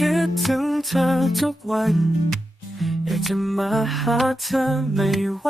คิดถึงเธอทุกวัน อยากจะมาหาเธอไม่ไหว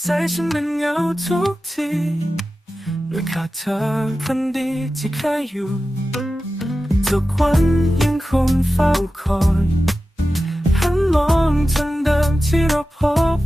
ใจฉันมันเหงาทุกทีด้วยขาดเธอคนดีที่เคยอยู่ ทุกวันยังคงเฝ้าคอยหันมองทางเดิมที่เราพบ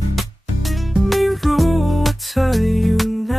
ไม่รู้ว่าเธออยู่ไหน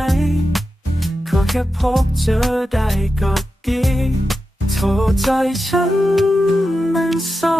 ขอแค่พบเจอได้ก็ดี โทรใจฉันมันเศร้า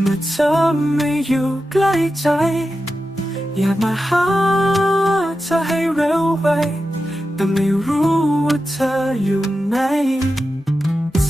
เมื่อเธอไม่อยู่ใกล้ใจ อยากมาหาเธอให้เร็วไปแต่ไม่รู้ว่าเธออยู่ไหนเ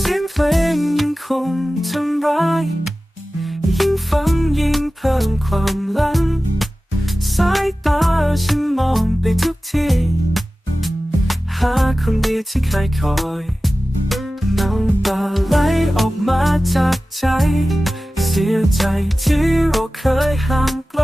สียงเพลงยังคงทำร้าย ทุกทีหาคนดีที่เคยคอยน้ำตาไหลออกมาจากใจ เสียใจที่เราเคยห่างไกล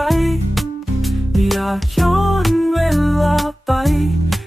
อยากย้อนเวลาไป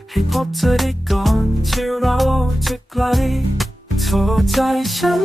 ให้พบเธอได้ก่อนที่เราจะไกลโทษใจฉัน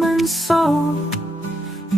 มันเศร้า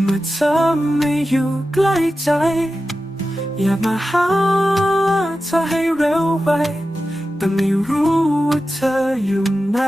เมื่อเธอไม่อยู่ใกล้ใจ อย่ามาหา เธอให้เร็วไป แต่ไม่รู้ว่าเธออยู่ไหน